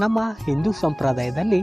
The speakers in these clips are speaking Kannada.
ನಮ್ಮ ಹಿಂದೂ ಸಂಪ್ರದಾಯದಲ್ಲಿ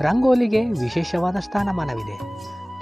ರಂಗೋಲಿಗೆ ವಿಶೇಷವಾದ ಸ್ಥಾನಮಾನವಿದೆ.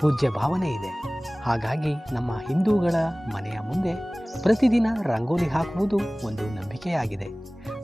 ಪೂಜ್ಯ ಭಾವನೆ ಇದೆ. ಹಾಗಾಗಿ ನಮ್ಮ ಹಿಂದೂಗಳ ಮನೆಯ ಮುಂದೆ ಪ್ರತಿದಿನ ರಂಗೋಲಿ ಹಾಕುವುದು ಒಂದು ನಂಬಿಕೆಯಾಗಿದೆ.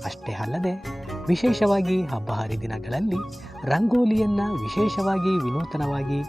ಅಷ್ಟೇ ಅಲ್ಲದೆ, ವಿಶೇಷವಾಗಿ ಹಬ್ಬ ಹರಿದಿನಗಳಲ್ಲಿ ರಂಗೋಲಿಯನ್ನು ವಿಶೇಷವಾಗಿ ವಿನೂತನವಾಗಿ,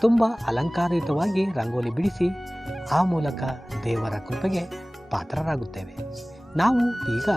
ತುಂಬ ಅಲಂಕಾರಯುತವಾಗಿ ರಂಗೋಲಿ ಬಿಡಿಸಿ ಆ ಮೂಲಕ ದೇವರ ಕೃಪೆಗೆ ಪಾತ್ರರಾಗುತ್ತೇವೆ. ನಾವು ಈಗ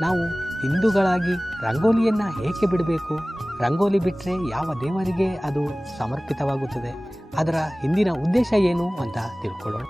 ನಾವು ಹಿಂದೂಗಳಾಗಿ ರಂಗೋಲಿಯನ್ನು ಏಕೆ ಬಿಡಬೇಕು? ರಂಗೋಲಿ ಬಿಟ್ಟರೆ ಯಾವ ದೇವರಿಗೆ ಅದು ಸಮರ್ಪಿತವಾಗುತ್ತದೆ? ಅದರ ಹಿಂದಿನ ಉದ್ದೇಶ ಏನು ಅಂತ ತಿಳ್ಕೊಳ್ಳೋಣ.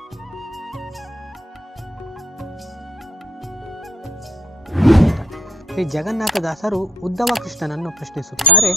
ಶ್ರೀ ಜಗನ್ನಾಥದಾಸರು ಉದ್ದವ ಕೃಷ್ಣನನ್ನು ಪ್ರಶ್ನಿಸುತ್ತಾರೆ,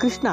ಕೃಷ್ಣ,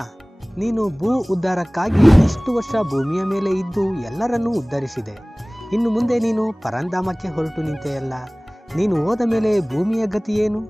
ನೀನು ಭೂ ಉದ್ಧಾರಕ್ಕಾಗಿ ಇಷ್ಟು ವರ್ಷ ಭೂಮಿಯ ಮೇಲೆ ಇದ್ದು ಎಲ್ಲರನ್ನೂ ಉದ್ಧರಿಸಿದೆ. ಇನ್ನು ಮುಂದೆ ನೀನು ಪರಂಧಾಮಕ್ಕೆ ಹೊರಟು ನಿಂತೆಯಲ್ಲ. ನೀನು ಹೋದ ಮೇಲೆ ಭೂಮಿಯ ಗತಿಯೇನು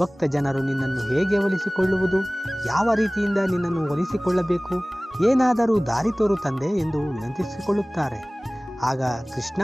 ಭಕ್ತ ಜನರು ನಿನ್ನನ್ನು ಹೇಗೆ ಒಲಿಸಿಕೊಳ್ಳುವುದು? ಯಾವ ರೀತಿಯಿಂದ ನಿನ್ನನ್ನು ಒಲಿಸಿಕೊಳ್ಳಬೇಕು? ಏನಾದರೂ ದಾರಿ ತೋರು ತಂದೆ ಎಂದು ವಿನಂತಿಸಿಕೊಳ್ಳುತ್ತಾರೆ. ಆಗ ಕೃಷ್ಣ,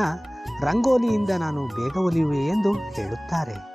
ರಂಗೋಲಿಯಿಂದ ನಾನು ಬೇಗ ಒಲಿಯುವೆ ಎಂದು ಹೇಳುತ್ತಾರೆ.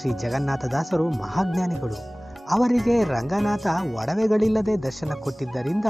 ಶ್ರೀ ಜಗನ್ನಾಥದಾಸರು ಮಹಾಜ್ಞಾನಿಗಳು. ಅವರಿಗೆ ರಂಗನಾಥ ಒಡವೆಗಳಿಲ್ಲದೆ ದರ್ಶನ ಕೊಟ್ಟಿದ್ದರಿಂದ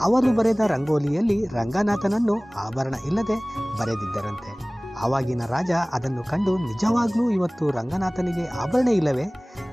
ಅವರು ಬರೆದ ರಂಗೋಲಿಯಲ್ಲಿ ರಂಗನಾಥನನ್ನು ಆಭರಣ ಇಲ್ಲದೆ ಬರೆದಿದ್ದರಂತೆ. ಆವಾಗಿನ ರಾಜ ಅದನ್ನು ಕಂಡು ನಿಜವಾಗ್ಲೂ ಇವತ್ತು ರಂಗನಾಥನಿಗೆ ಆಭರಣ ಇಲ್ಲವೇ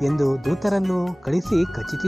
ಎಂದು ದೂತರನ್ನು ಕಳಿಸಿ ಖಚಿತ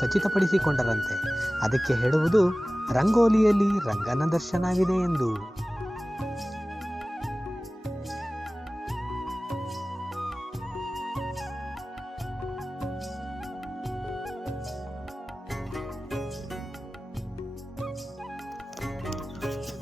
ಖಚಿತಪಡಿಸಿಕೊಂಡರಂತೆ. ಅದಕ್ಕೆ ಹೇಳುವುದು, ರಂಗೋಲಿಯಲ್ಲಿ ರಂಗನ ದರ್ಶನವಿದೆ ಎಂದು.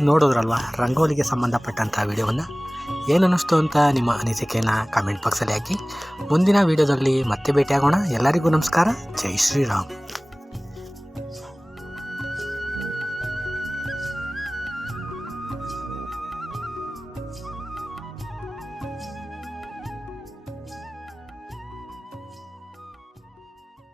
ನೋಡೋದ್ರಲ್ವಾ, ರಂಗೋಲಿಗೆ ಸಂಬಂಧಪಟ್ಟಂಥ ವಿಡಿಯೋವನ್ನು? ಏನು ಅನ್ನಿಸ್ತು ಅಂತ ನಿಮ್ಮ ಅನಿಸಿಕೆನ ಕಾಮೆಂಟ್ ಬಾಕ್ಸಲ್ಲಿ ಹಾಕಿ. ಮುಂದಿನ ವಿಡಿಯೋದಲ್ಲಿ ಮತ್ತೆ ಭೇಟಿಯಾಗೋಣ. ಎಲ್ಲರಿಗೂ ನಮಸ್ಕಾರ. ಜೈ ಶ್ರೀರಾಮ್.